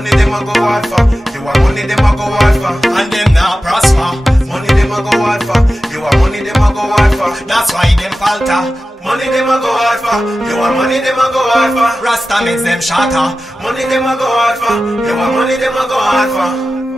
Money them a go hard for You a money them a go hard for And them not prosper. Money them a go hard for You a money them a go hard for That's why them falter. Money them a go hard for You a money them a go hard for Rasta makes them shatter. Money them a go hard for You a money them a go hard for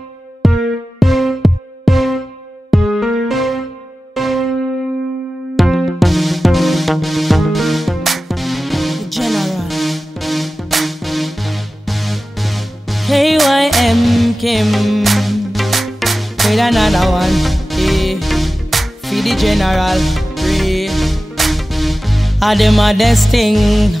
I the maddest thing.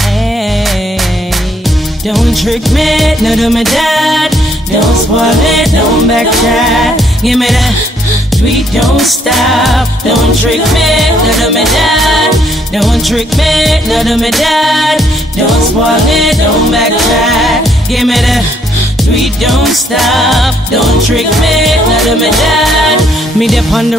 Hey. Don't trick me, no do my dad. Don't spoil it, don't backtrack. Give me that sweet, don't stop. Don't trick me, no do my dad. Don't trick me, no do my dad. Don't spoil it, don't backtrack. Give me the Sweet, don't stop, don't trick me, do me that. Me dip on the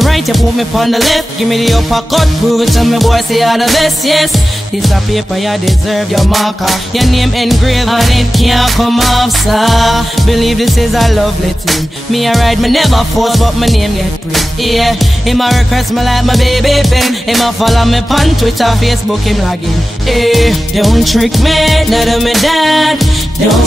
right, you put me on the left. Give me the uppercut, prove it to me, boy, say you're the best, yes. This a paper, you deserve your marker. Your name engraved and it can't come off, sir. Believe this is a lovely thing. Me a ride, me never force, but my name get print. Yeah, him a request me like my baby pen. Him a follow me on Twitter, Facebook, him login. Eh, don't trick me, not do me that. Don't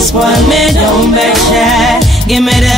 spoil me, don't backtrack. Give me the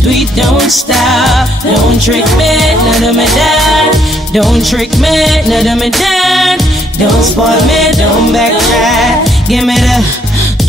tweet, don't stop. Don't trick me, not do me that. Don't trick me, not do me that. Don't spoil me, don't backtrack. Give me the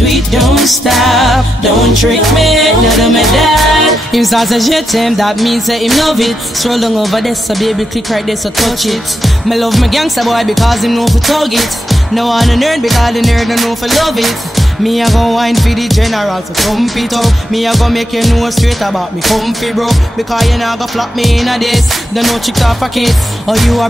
tweet, don't stop. Don't trick me, not do me that. Him start say je t'aime, that means say him love it. Scroll down over there, so baby, click right there, so touch it. Me love my gangster boy because him know for tug it. No one a nerd because the nerd don't know for love it. Me a go wine for the general, so pump it up. Me a go make you know straight about me comfy, bro. Because you not go flop me in a this. The no chick off a kiss. Or you a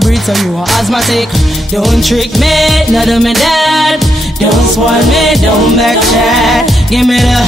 breed, so you a asthmatic. Don't trick me, not do me dad. Don't spoil me, don't backtrack. Give me the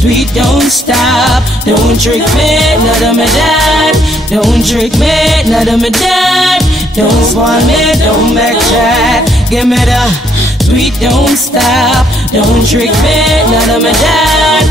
tweet, don't stop. Don't trick me, not do me dad. Don't trick me, not do me dad. Don't spoil me, don't backtrack. Give me the tweet, don't stop. Don't trick me, not do me that.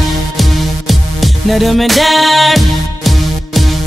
Not do me that.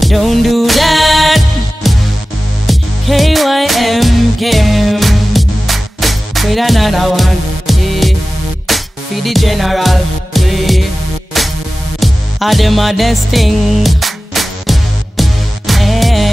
Don't do that. KYM Kim with another one. Yeah. For the general. Yeah. I the maddest thing. Hey. Eh.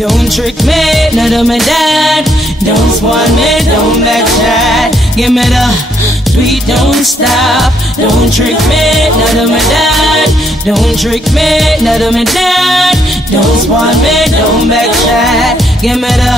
Don't trick me, none of my dad. Don't spoil me, don't backtrack. Give me the tweet, don't stop. Don't trick me, none of my dad. Don't trick me, none of my dad. Don't spoil me, don't backtrack. Give me the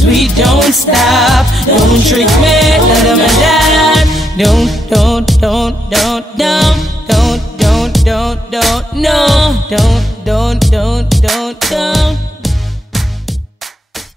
tweet, don't stop. Don't trick me, none of my dad. Don't, don't, don't, don't, don't, don't, don't, don't, don't, no. Don't, don't, don't, don't, don't.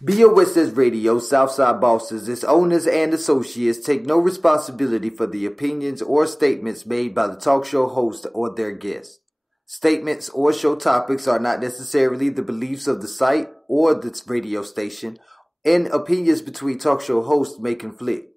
BOSS Radio, Southside Bosses, its owners and associates take no responsibility for the opinions or statements made by the talk show host or their guests. Statements or show topics are not necessarily the beliefs of the site or the radio station, and opinions between talk show hosts may conflict.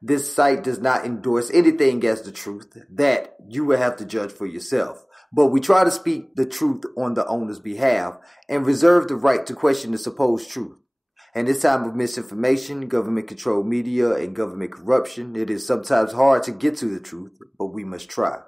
This site does not endorse anything as the truth. That you will have to judge for yourself. But we try to speak the truth on the owner's behalf and reserve the right to question the supposed truth. In this time of misinformation, government controlled media, and government corruption, it is sometimes hard to get to the truth, but we must try.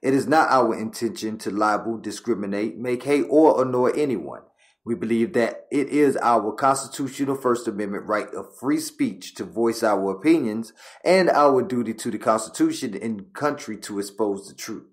It is not our intention to libel, discriminate, make hate, or annoy anyone. We believe that it is our constitutional First Amendment right of free speech to voice our opinions and our duty to the Constitution and country to expose the truth.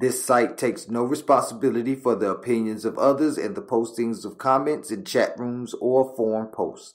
This site takes no responsibility for the opinions of others and the postings of comments in chat rooms or forum posts.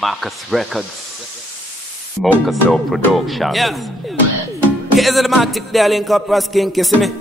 Marcus Records. Mocaso Productions. Yeah. Here's the matic darling copper skin kiss me.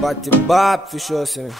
Party bop for sure see me.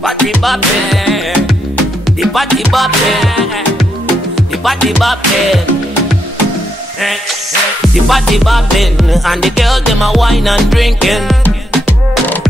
Party bopping, the party bopping, the party bopping. The party bopping, and the girl them a wine and drinking.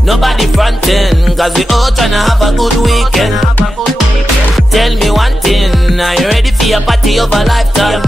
Nobody fronting, cause we all tryna have a good weekend. Tell me one thing, are you ready for your party of a lifetime?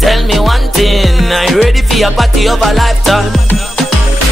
Tell me one thing, are you ready for your party of a lifetime?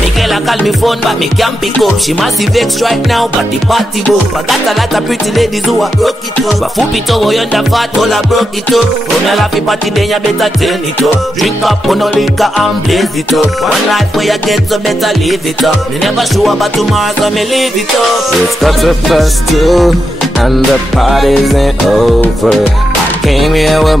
Me girl call me phone but me can't pick up. She massive vex right now but the party go. I got a lot of pretty ladies who a broke it up. But fool it over oh, yonder fat all a broke it up. Run a laughy party then you better turn it up. Drink up on no liquor and blaze it up. One life where you get so better leave it up. Me never sure about tomorrow so me leave it up. It's got to past two and the party's ain't over. I came here with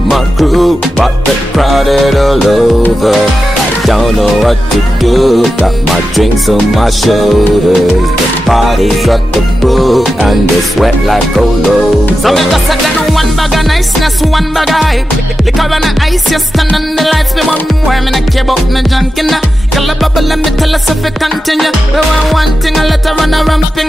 my crew, but the crowded all over. Don't know what to do, got my drinks on my shoulders. The party's at the brew and they sweat like over. So me go say no one bag of niceness, one bag of hype. Liquor and ice, you stand on the lights. Me want more, me not care about me junk in. Girl a bubble, let me tell us if it continue. We want one thing, I let her run around, ping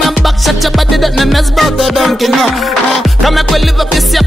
and back, shut your body, that me mess about the donkey now. Come make we live up this year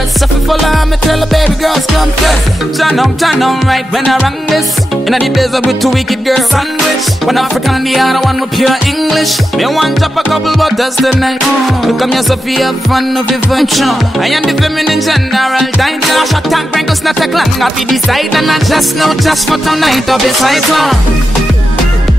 man congress. If follow me, tell the baby girls come first. Turn on, turn on right when I rang this. In the days of with two wicked girls. Sandwich. One African and the other one with pure English. Me one drop a couple butters tonight. Mm. Come here, Sophia, have fun of your function. I am the feminine general. Time to shot tank, bring us not take long. I be decide and I just know just for tonight. I'll be side one.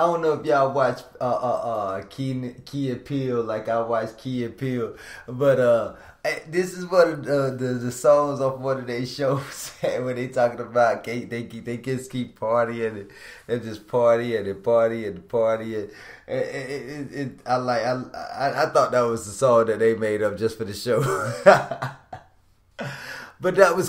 I don't know if y'all watch uh uh uh Key Key and Peele like I watch Key and Peele, but uh eh, this is one of the the, songs off one of their shows when they talking about they they they just keep partying and, and just partying and partying and partying. It, it, it, it, I like I, I I thought that was the song that they made up just for the show. But that was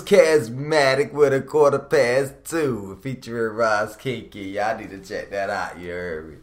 Charismatic with a quarter past two, featuring Ross Kinky. Y'all need to check that out. You heard me.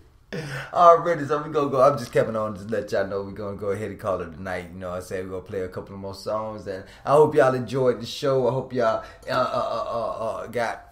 Alrighty, so we gonna go. I'm just coming on to let y'all know we're gonna go ahead and call it a night. You know, I said we're gonna play a couple more songs, and I hope y'all enjoyed the show. I hope y'all uh, uh, uh, uh, uh, got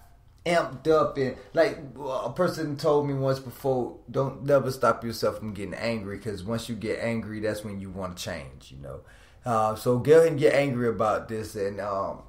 amped up and like a person told me once before don't never stop yourself from getting angry because once you get angry that's when you want to change you know uh, so go ahead and get angry about this and um,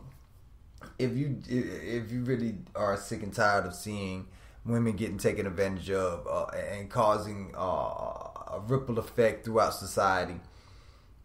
if you if you really are sick and tired of seeing women getting taken advantage of uh, and causing uh, a ripple effect throughout society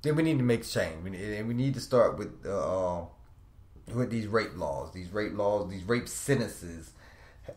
then we need to make change and we need to start with uh, with these rape laws, these rape laws, these rape sentences,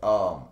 um,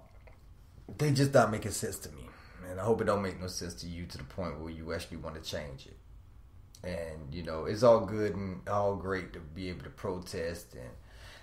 they just not making sense to me. And I hope it don't make no sense to you to the point where you actually want to change it. And you know, it's all good and all great to be able to protest and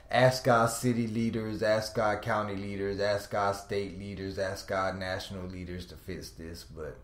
ask our city leaders, ask our county leaders, ask our state leaders, ask our national leaders to fix this. But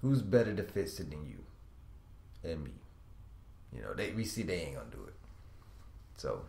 who's better to fix it than you and me? You know, they we see they ain't gonna do it. So,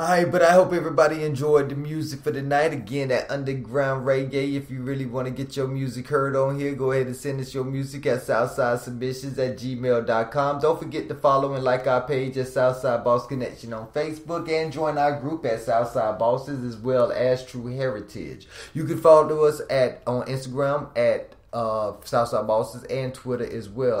alright, but I hope everybody enjoyed the music for the night. Again, that underground reggae. If you really want to get your music heard on here, go ahead and send us your music at Southside Submissions at gmail.com. Don't forget to follow and like our page at Southside Boss Connection on Facebook and join our group at Southside Bosses as well as True Heritage. You can follow us at on Instagram at uh, Southside Bosses and Twitter as well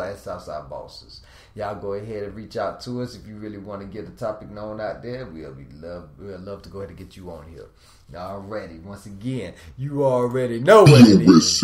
as Southside Bosses. Y'all go ahead and reach out to us if you really want to get a topic known out there. We'll be love we'll love to go ahead and get you on here. Already, once again, you already know what it is.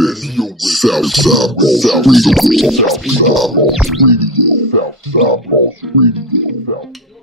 Southside. Southside. Southside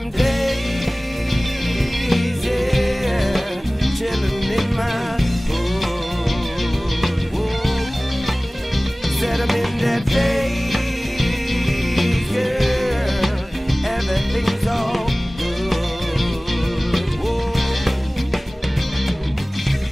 them days, yeah, chilling in my. Whoa. Said I'm in that phase, girl. Everything's all good. Whoa.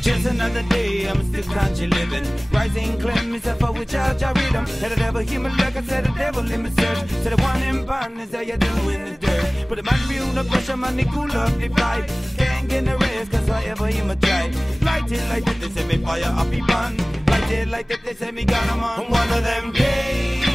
Just another day, I'm still country living. Rising, claim myself for which I'll rhythm. Had a devil human like I said, the devil in my search. Said the one in bond is how you doing the dirt. But the man feel no pressure, man, they cool up the vibe. Can't get the rest, cause whatever him a try. Light it like that, they say me fire up the band. Light it like that, they say me got 'em on. One of them days,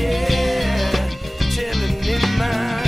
yeah. Chilling in my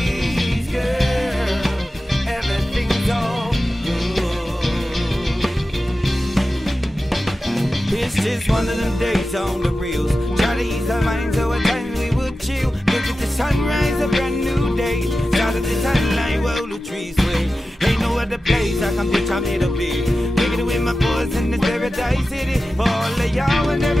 just one of them days on the reels. Try to ease our minds so at times we would chill. Look at the sunrise, a brand new day. Start of the sunlight, well, the trees sway. Ain't no other place I can picture me to be. Making it with my boys in this paradise city. For all of y'all and all good.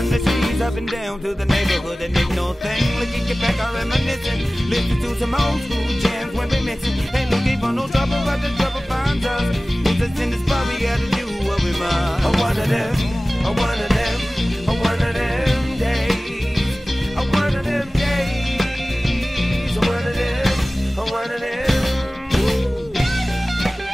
From the streets up and down to the neighborhood and ain't no thing. Looking get back, I reminiscing. Listen to some old school jams when we mixing. Ain't looking for no trouble, but the trouble finds us. Put us in the spot, we gotta do what we must. I of them, I of them, I of them.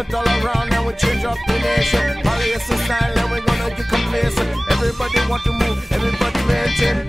It all around and we change up the nation. Polyester style and we're gonna get complacent. Everybody want to move, everybody maintain.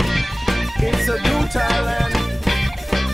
It's a new Thailand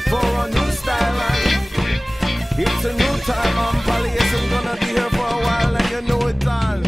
for a new style and it's a new time. Um, I'm polyester gonna be here for a while and you know it all.